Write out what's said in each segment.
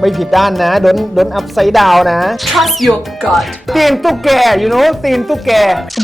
ไม่ผิดด้านนะโดนโดนอัพไซด์ดาวนะ trust your gut ตีนตุ๊กแก you know ตีนตุ๊กแก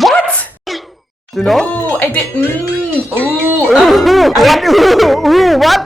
what you know ooh I did mm, ooh อู้วัดอู้อู้วัด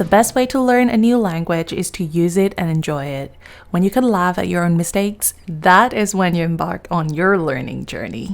The best way to learn a new language is to use it and enjoy it. When you can laugh at your own mistakes, that is when you embark on your learning journey.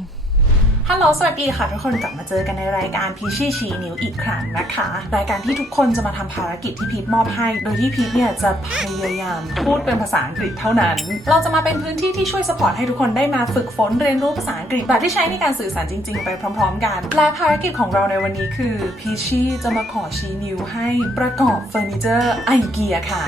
ฮัลโหล สวัสดีค่ะทุกคนกลับมาเจอกันในรายการพีชี่ชีนิวอีกครั้งนะคะ รายการที่ทุกคนจะมาทำภารกิจที่พีทมอบให้ โดยที่พีทเนี่ยจะพยายามพูดเป็นภาษาอังกฤษเท่านั้น เราจะมาเป็นพื้นที่ที่ช่วยสปอร์ตให้ทุกคนได้มาฝึกฝนเรียนรู้ภาษาอังกฤษแบบที่ใช้ในการสื่อสารจริง ๆ ไปพร้อม ๆ กัน และภารกิจของเราในวันนี้คือพีชี่จะมาขอชี้นิ้วให้ประกอบเฟอร์นิเจอร์ไอเกียค่ะ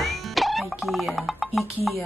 ไอเกียอีเกีย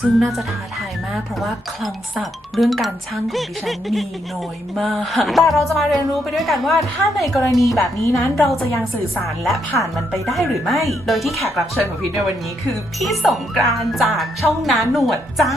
ซึ่งน่าจะท้าทายมากเพราะว่าคลังศัพท์เรื่องการช่างของดิฉันมีน้อยมาก แต่เราจะมาเรียนรู้ไปด้วยกันว่าถ้าในกรณีแบบนี้นั้นเราจะยังสื่อสารและผ่านมันไปได้หรือไม่ โดยที่แขกรับเชิญของพีทในวันนี้คือพี่สงกรานจากช่องน้าหนวดจ้า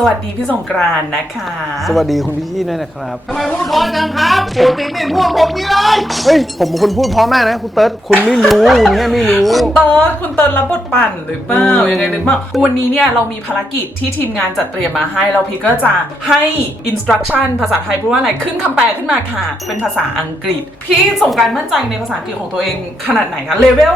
สวัสดีพี่สงกรานต์นะคะ สวัสดีคุณพี่ชี่ด้วยนะครับ ทำไมพูดเพอจังครับปกติไม่เห็นพวกผมนี่เลย เฮ้ย ผมเป็นคนพูดเพราะมากนะ คุณเติร์ดคุณไม่รู้ คุณแค่ไม่รู้ คุณเติร์ดคุณเติร์ดรับบทปั่นหรือเปล่ายังไงหรือเปล่าวันนี้เนี่ยเรามีภารกิจที่ทีมงานจัดเตรียมมาให้เราพีก็จะให้อินสตรักชั่นภาษาไทยพูดว่าอะไรขึ้นคำแปลขึ้นมาค่ะ เป็นภาษาอังกฤษ พี่ส่งการมั่นใจในภาษาอังกฤษของตัวเองขนาดไหนคะเลเวล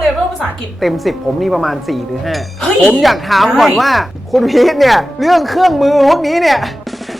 เลเวลภาษาอังกฤษ เต็ม 10 ผมนี่ประมาณ4หรือเฮ้ย5ผมอยากถามก่อนได้ ว่าคุณพีทเนี่ย เรื่องเครื่องมือพวกนี้เนี่ย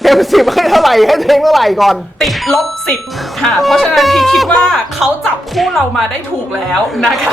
เต็ม10ให้เท่าไหร่ให้เทงเท่าไหร่ก่อน ติดลบสิบค่ะ เพราะฉะนั้นพี่คิดว่าเขาจับคู่เรามาได้ถูกแล้วนะคะ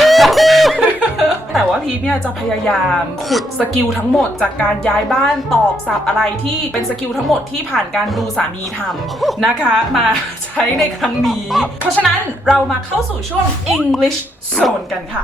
แต่ว่าพีทเนี่ยจะพยายามขุดสกิลทั้งหมดจากการย้ายบ้านตอกสับอะไรที่เป็นสกิลทั้งหมดที่ผ่านการดูสามีทำนะคะ มาใช้ในครั้งนี้ เพราะฉะนั้นเรามาเข้าสู่ช่วง English Zone กันค่ะ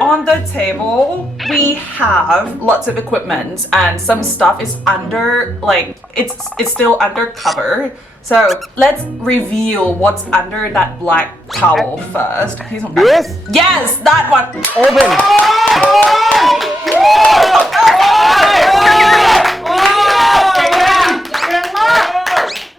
On the table, we have lots of equipment and some stuff is under like it's it's still under cover. So let's reveal what's under that black towel first. Please don't- This? Yes, that one. Open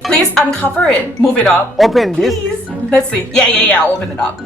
Please uncover it. Move it up. Open this Please. Let's see. Yeah, yeah, yeah. Open it up.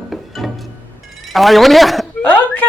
อะไรวะเนี่ย โอเค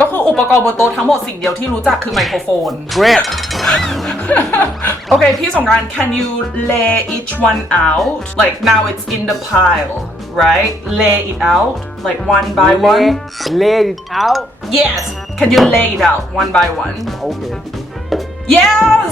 ก็คืออุปกรณ์บนโต๊ะทั้งหมดสิ่งเดียวที่รู้จักคือไมโครโฟน Great Okay, พี่สงกรานต์ can you lay each one out? Like now it's in the pile, right? Lay it out, like one by one. Lay it out Yes. Can you lay it out one by one? โอเค Yes.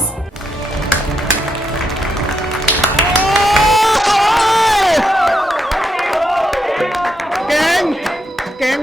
เก่ง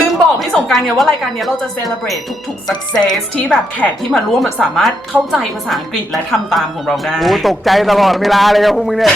ลืมบอกพี่สงกรารเนี่ยว่ารายการเนี้ยเราจะ celebrate ทุกๆ success ที่แบบแขกที่มาร่วมแบบสามารถเข้าใจภาษาอังกฤษและทำตามของเราได้โอ้ตกใจตลอดเวลาเลยครับพวกมึงเนี่ย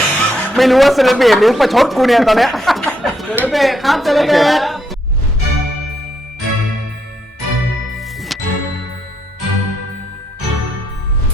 ไม่รู้ว่าเซเลบรตหรือประชดกูเนี่ยตอนเนี้ย เซเลเบตครับเซเลเบต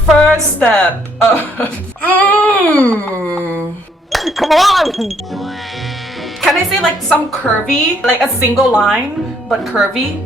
First step. Come on I say like some curvy, like a single line, but curvy?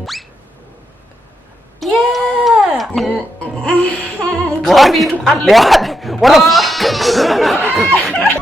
Yeah. Mm, What? curvy. What? What uh,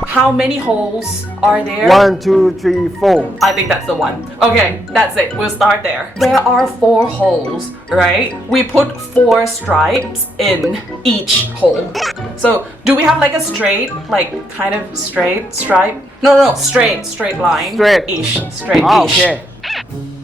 How many holes are there? One, two, three, four. I think that's the one. Okay, that's it. We'll start there. There are four holes, right? We put four stripes in each hole. So do we have like a straight, like kind of straight stripe? No, no, straight, straight line. Straight-ish, straight-ish. Ah, oh, okay.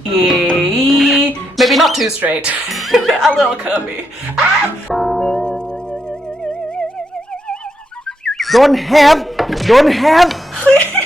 Yay. Maybe not too straight. a little curvy. Ah! Don't have Don't have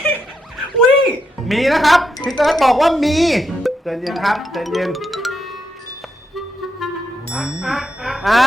Wait. มีนะครับพี่เติร์ดบอกว่ามีใจเย็นครับใจเย็น อ่า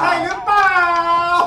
ใช่หรือเปล่า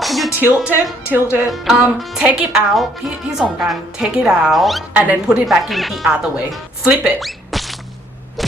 Can you tilt it? Tilt it. Um, take it out. พี่พี่สงกราร take it out and then put it back in the other way. Flip it.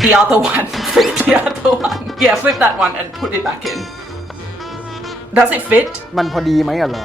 The other one. Flip the other one. Yeah, flip that one and put it back in. Does it fit? มันพอดีไหมอะเหรอ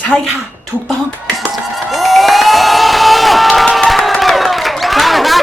ใช่ค่ะ ถูกต้อง ใช่ครับ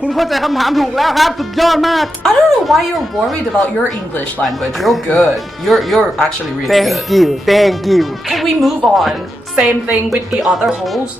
คุณเข้าใจคำถามถูกแล้วครับ สุดยอดมาก I don't know why you're worried about your English language. You're good. You're you're actually really thank good. you thank you Can we move on? Same thing with the other holes.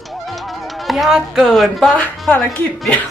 ยากเกินปะภารกิจเนี่ย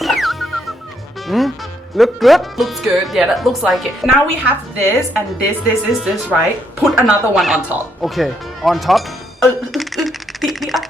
Look good? Looks good. Yeah, that looks like it. Now we have this and this, this is this, right? Put another one on top. Okay, on top. Uh, uh, uh, the, the, uh,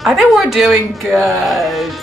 I think we're doing good.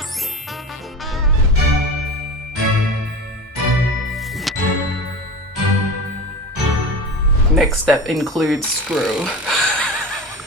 Next step includes screw.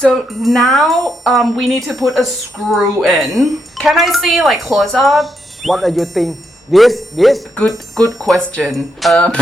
so now um, we need to put a screw in. Can I see like close up? what are you think this this Good, good question. Um,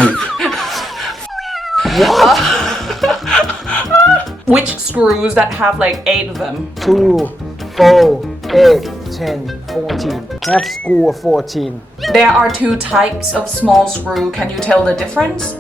which screws that have like eight of them? two four eight ten fourteen half school fourteen There are two types of small screw. Can you tell the difference?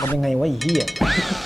มันยังไงวะไอ้เหี้ย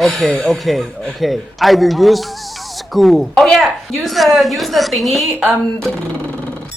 โอเค โอเค โอเค I will use screw Oh yeah, use the use the thingy. Um,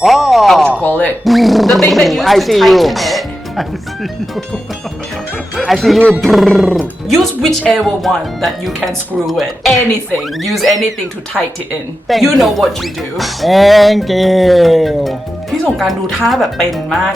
oh how would you call it? The thing that you I use to see you. tighten it. I see you Use whichever one that you can screw it. Anything. Use anything to tighten it in. Thank you know you. what you do. thank you พี่สงกรารดูท่าแบบเป็นมาก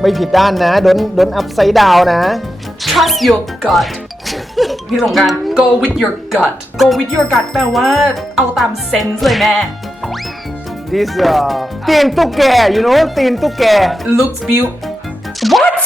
ไม่ผิดด้านนะโดนโดน upside down นะ Trust your gut พี่สงกราร go with your gut go with your gut แปลว่าเอาตามเซนส์เลยแม่ this uh ตีนตุ๊กแก you know ตีนตุ๊กแก looks beautiful what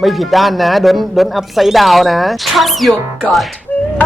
ไม่ผิดด้านนะโดนโดน upside down นะ trust your gut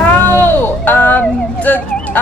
oh um the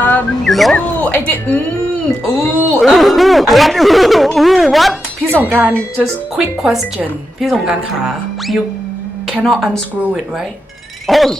um You know? ooh, I did mm, ooh um, what อู้ what พี่สงกราร just quick question พี่สงกรารขา you cannot unscrew it right oh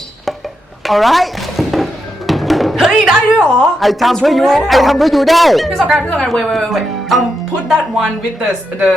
alright เฮ้ย ได้ด้วยเหรอ I ทำเพื่อ you Unscrew ได้ I ด้วยเหรทำเพื่อ you ได้ พี่สงกรารพี่สงกราร wait wait wait wait um put that one with the the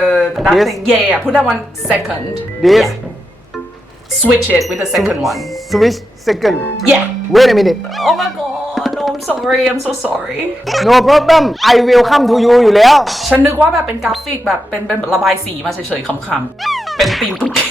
that This? thing yeah yeah put that one second This? yeah. switch it with the second one switch second yeah wait a minute oh my god no I'm sorry I'm so sorry no problem I will come to you อยู่แล้ว ฉันนึกว่าแบบเป็นกราฟิกแบบเป็นเป็นระบายสีมาเฉยๆขำๆ เป็นตีมตุ๊กแก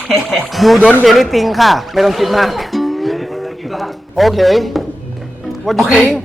you don't really think ค่ะ ไม่ต้องคิดมาก โอเค what you Okay. think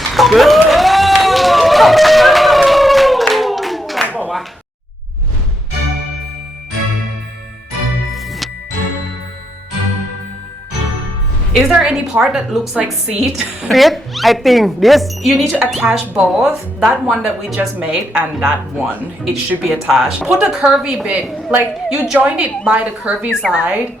Is there any part that looks like seat? fit I think this You need to attach both that one that we just made and that one. It should be attached. Put the curvy bit, like you join it by the curvy side.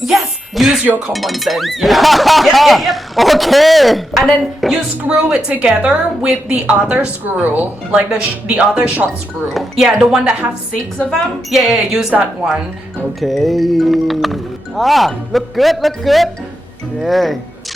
Yes, use your common sense. Yeah, yeah, yeah, yeah. โอเค And then you screw it together with the other screw, like the sh- the other short screw. Yeah, the one that have six of them. Yeah, yeah, yeah, use that one. โอเค อ่า look good look good เย้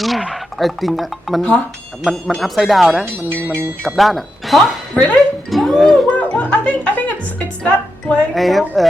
อืม I think อ่ะมัน ฮะ มัน มัน upside down นะ มัน มันกลับด้านอ่ะ Huh? Really? No. Well, well, I think I think it's it's that way. I no? have เอ่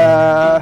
อ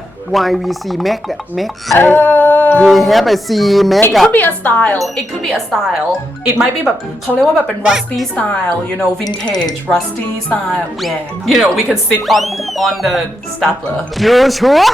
YVC Mac อ่ะ Mac I Uh, we have a C Mac It อ่ะ could be a style. It could be a style. It might be แบบเขาเรียกว่าแบบเป็น rusty style, you know, vintage, rusty style. Yeah. You know, we can sit on on the stapler. you sure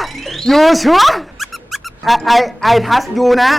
you sure I I I touch you นะ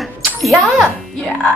Yeah. Yeah.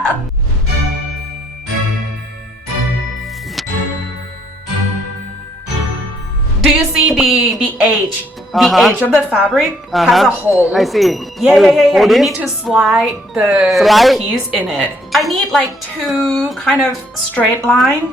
Do you see the the edge? The Uh-huh. edge of the fabric has Uh-huh. a hole. I see. Yeah, Hold- yeah, yeah, yeah. hold You this. need to slide the Slide? piece in it. I need like two kind of straight line.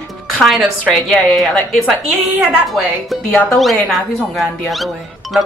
Kind of straight. Yeah, yeah, yeah. Like it's like yeah, yeah, yeah, that way. The other way นะพี่สงกรานต์ the other way แล้ว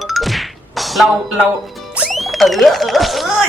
เราเราเออเออเออ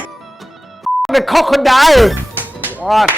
the crocodile what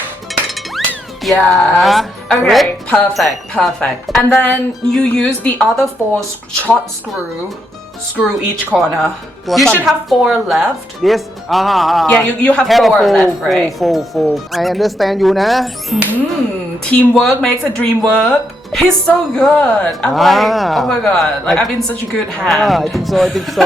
Yeah. Uh-huh. Okay. Perfect. Perfect. And then you use the other four shot screw. Screw each corner. You should have four left. Yes. Ah. Uh -huh. Yeah. You, you have, four, left, right? Four, four, four. I understand you, now. Hmm. teamwork makes a dream work. He's so good. I'm like, Ah. oh my god, like I'm in such a good อ่า hand. ไอติมโซไอติมโซ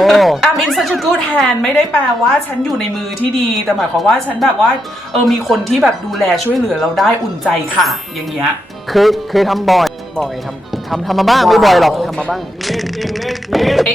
I'm in such a good hand ไม่ได้แปลว่าฉันอยู่ในมือที่ดี แต่หมายความว่าฉันแบบว่าเออมีคนที่แบบดูแลช่วยเหลือเราได้อุ่นใจค่ะ อย่างเงี้ย เคยเคยทำบ่อย บ่อยทำทำทำมาบ้างไม่บ่อยหรอกทำมาบ้าง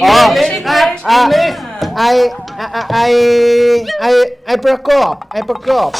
อ๋อ English English อะ English ไอไอไอไอประกอบไอประกอบ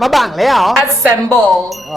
มาบังเลยเหรอ assemble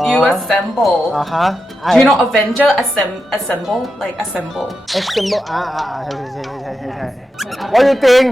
you อ๋อ assemble อ่าฮะไอ Do you know Avenger assemb assemble like assemble assemble อ่าอ่าอ่าใช่ใช่ใช่ใช่ใช่ใช่ What do you think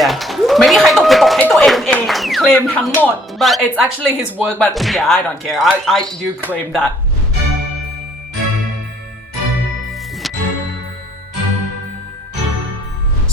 yeah ไม่มีใครตกไปตกให้ตัวเองเองเคลมทั้งหมด but it's actually his work but yeah I don't care I I do claim that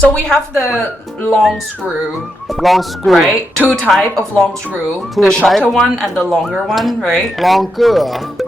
So we have the long screw, long screw right? Two type of long screw. Two the shorter type. one and the longer one, right? longer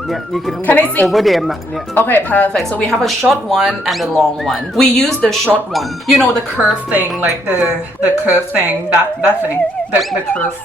เนี่ยนี่คือทั้งหม Can ด I see? overdam อะเนี่ย Okay, perfect. So we have a short one and a long one. We use the short one. You know the curve thing, like the the curve thing, that that thing, the the curve.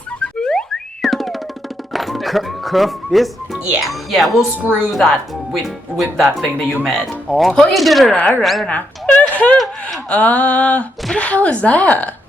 Cur- curve this Yeah, yeah. We'll screw that with with that thing that you made. อ๋อ Oh, you did it right, right now. uh, what the hell is that?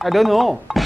I don't know.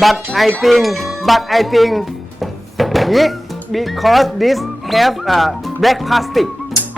But I think, but I think, yeah, because this have uh, black plastic.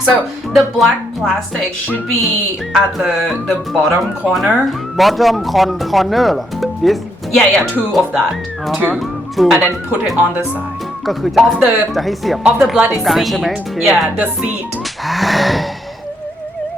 So the black plastic should be at the the bottom corner. Bottom con corner, lah. this. Yeah, yeah, two of that, Uh-huh. 2 Two. and then put it on the side. ก็คือจะ of the จะให้เสียบ of the bloody ตรงกลาง seat. ใช่ไหมโอเค Yeah, the seat.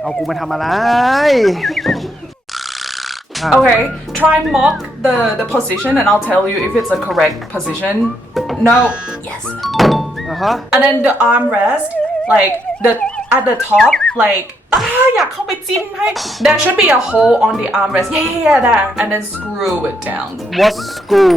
เอากูมาทำอะไร Okay, try mock the the position, and I'll tell you if it's a correct position. No. Yes. อ่าฮะ And then the armrest, like the at the top, like ah, อยากเข้าไปจิ้มให้ There should be a hole on the armrest. Yeah, yeah, yeah, there. And then screw it down. what screw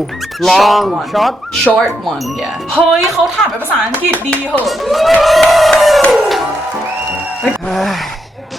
long Short one. short Short one, yeah. เฮ้ยเขาถามเป็นภาษาอังกฤษดีเหอะ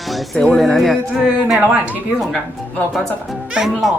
หมายเซลลเลยนะเนี่ยในระหว่างที่พี่สงกรารเราก็จะแบบเป็นหล่อ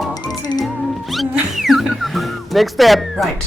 next step right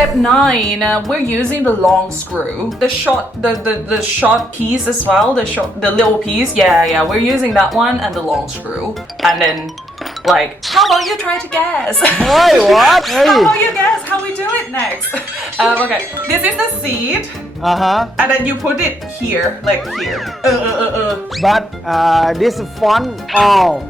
step nine, uh, we're using the long screw. The short, the, the, the short piece as well, the short, the little piece. Yeah, yeah, we're using that one and the long screw. And then like, how about you try to guess? Why, what? Hey. How about you guess how we do it next? Um, okay, this is the seed. Uh-huh. And then you put it here, like here. Uh, uh, uh, uh, but uh, this front, oh,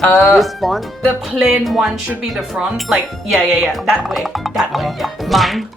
uh, this front, The plain one should be the front, like, yeah, yeah, yeah, that way, that way, yeah. Mang.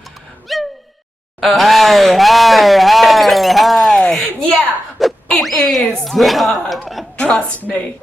Mung. hey hey hey hey Yeah, it is, sweetheart. Trust me.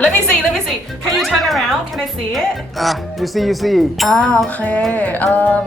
Let me see, let me see. Can you turn around? Can I see it? อ่ะ you see you see Ah, okay. Um,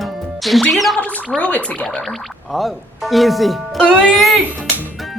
do you know how to screw it together? oh easy Ui!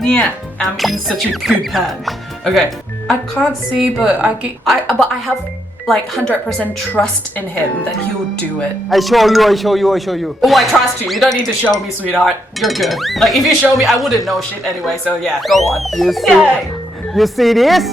Yeah, I'm in such a good hand. Okay, I can't see, but I get, I but I have like hundred percent trust in him that he will do it. I show you I show you I show you Oh, I trust you. You don't need to show me, sweetheart. You're good. Like if you show me, I wouldn't know shit anyway. So yeah, go on. you see Yay! you see this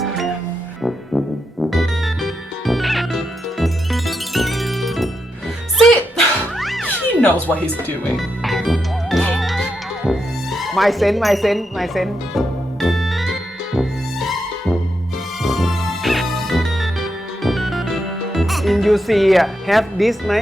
See, he knows what he's doing. my sin, my sin, my sense in you see uh, have this ไหม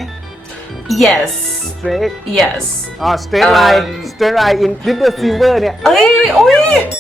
Yes. straight Yes. อ่า straight line Um, straight line in with the silver เนี่ย Oi, oi. Yeah.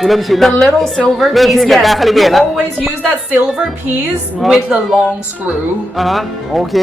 กูเริ่มชิน The แล้ว little silver Well, piece, see, the yes. calibrate You lah. always use that silver piece Uh-huh. with the long screw. อ่าฮะโอเค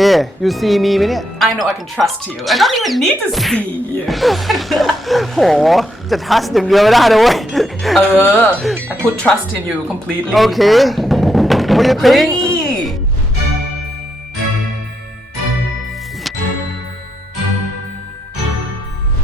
you see me ไหมเนี่ย I know I can trust you. I don't even need to see you. โห จะทัชอย่างเดียวไม่ได้นะเว้ย uh, I put trust in you completely. โอเค what you think Hey.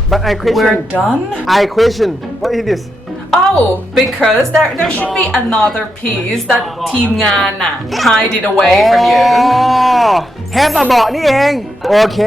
but I We're question done? I question what is this Oh, because there there should be another piece that Team Ngana hide it away from อ๋ you. อแฮปมาเบาะนี่เอง โอเค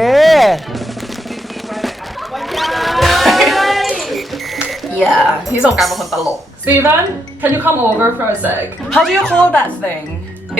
พี่สงกรารเป็นคนตลก Steven can you come over for a sec How do you call that thing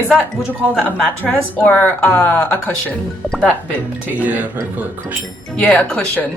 Is that would you call that a mattress or uh, a cushion that bit to you Yeah, probably call it cushion. Yeah a cushion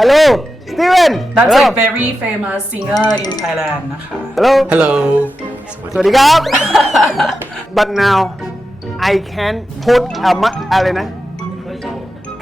ฮัลโหลสตีเวน That's a very famous singer in Thailand นะคะ ฮัลโหล Hello. สวัสดีครับ but now I can put a มะอะไรนะ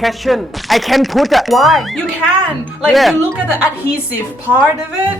question I can put a Why you can like Yeah. you look at the adhesive part of it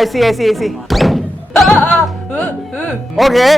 I see I see I see uh, uh, uh, uh. okay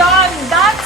Done that's it และ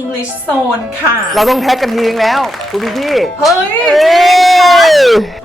English Zone ค่ะ เราต้องแท็กกันทีนึงแล้วคุณพี่พี่ เฮ้ยเอ้ย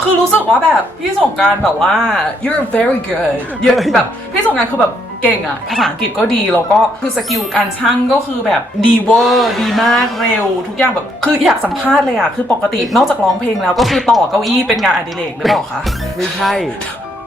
คือรู้สึกว่าแบบพี่สงกรารแบบว่า you're very good เยอะแบบพี่สงกรารคือแบบเก่งอะภาษาอังกฤษก็ดี แล้วก็คือสกิลการช่างก็คือแบบดีเวอร์ดีมากเร็ว ทุกอย่างแบบคืออยากสัมภาษณ์เลยอะคือปกตินอกจากร้องเพลงแล้วก็คือต่อเก้าอี้เป็นงานอดิเรกหรือเปล่าคะ ไม่ใช่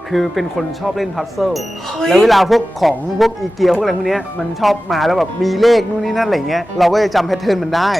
คือเป็นคนชอบเล่นพัซเซิลเฮ้ยแล้วเวลาพวกของพวกอีเกียพวกอะไรพวกเนี้ยมันชอบมาแล้วแบบมีเลขนู่นนี่นั่นอะไรเงี้ยเราก็จะจำแพทเทิร์นมันได้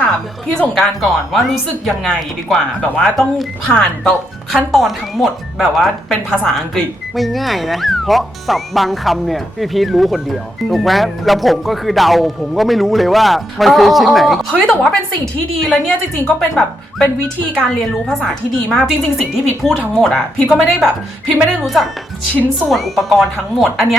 ถามพี่สงกรารก่อนว่ารู้สึกยังไงดีกว่า แบบว่าต้องผ่านต่อขั้นตอนทั้งหมด แบบว่าเป็นภาษาอังกฤษ ไม่ง่ายนะ เพราะศัพท์บางคำเนี่ยพี่พีทรู้คนเดียวถูกไหมแล้วผมก็คือเดา ผมก็ไม่รู้เลยว่ามันคือชิ้นไหนเออเออเฮ้ยแต่ว่าเป็นสิ่งที่ดีแล้วเนี่ยจริงๆก็เป็นแบบเป็นวิธีการเรียนรู้ภาษาที่ดีมาก จริง ๆ สิ่งที่พีทพูดทั้งหมดอะพีทก็ไม่ได้แบบพีทไม่ได้รู้จักชิ้นส่วนอุปกรณ์ทั้งหมด อันเนี้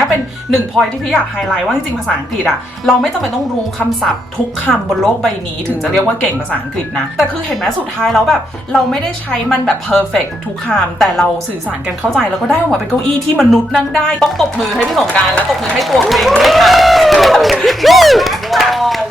ยเป็นหนึ่งพอยที่พีทอยากไฮไลท์ว่าจริงๆภาษาอังกฤษอะเราไม่จำเป็นต้องรู้คำศัพท์ทุกคำบนโลกใบนี้ถึงจะเรียกว่าเก่งภาษาอังกฤษนะ แต่คือเห็นไหมสุดท้ายแล้วแบบเราไม่ได้ใช้มันแบบ perfect ทุกคำแต่เราสื่อสารกันเข้าใจแล้วก็ได้ออกมาเป็นเก้าอี้ที่มนุษย์นั่งได้ ต้องตบมือให้พี่สงกรารและตบมือให้ตัวเพลงด้วยค่ะ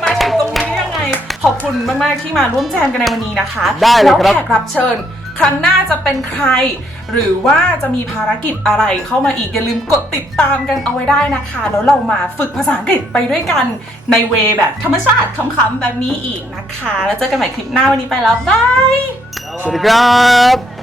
มาถึงตรงนี้ได้ยังไง ขอบคุณมาก ๆ ที่มาร่วมแจมกันในวันนี้นะคะ ได้เลยครับแล้วแขกรับเชิญ ครั้งหน้าจะเป็นใคร หรือว่าจะมีภารกิจอะไรเข้ามาอีก อย่าลืมกดติดตามกันเอาไว้ได้นะคะ แล้วเรามาฝึกภาษาอังกฤษไปด้วยกันในเวแบบธรรมชาติคำๆแบบนี้อีกนะคะ แล้วเจอกันใหม่คลิปหน้าวันนี้ไปแล้วบาย สวัสดีครับ